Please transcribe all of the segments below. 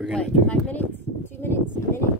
We're gonna What, do. five minutes? Two minutes? A minute?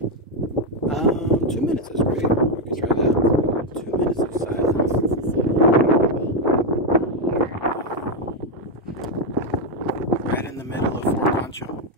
Um, two minutes is great. We can try that. Two minutes of silence. This is the city. Here. Right in the middle of Fort Concho.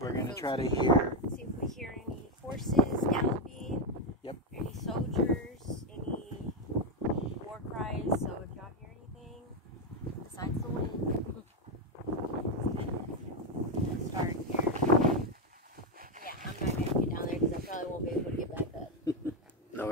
We're gonna try to hear. See if we hear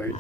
Alright.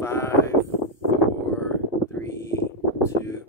Five, four, three, two,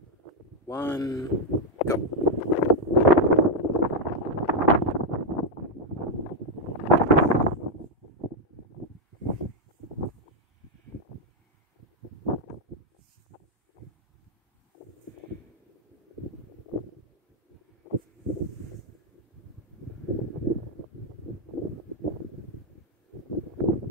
one,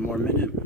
One more minute.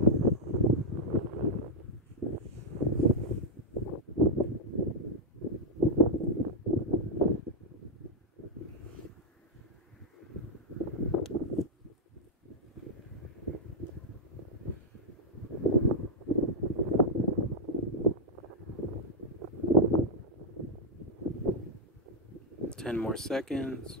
Ten more seconds.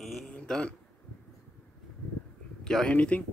And done. Y'all hear anything?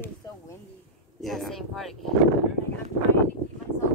It's so windy. It's Yeah. that same part of Canada. Like, I'm trying to keep myself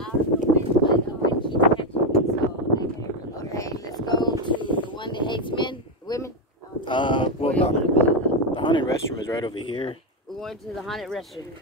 out of the wind, but the wind keeps catching me, so I can't. Okay, let's go to the one that hates men, women. Uh, well, Where y'all the, wanna go? the haunted restroom is right over here. We're going to the haunted restaurant.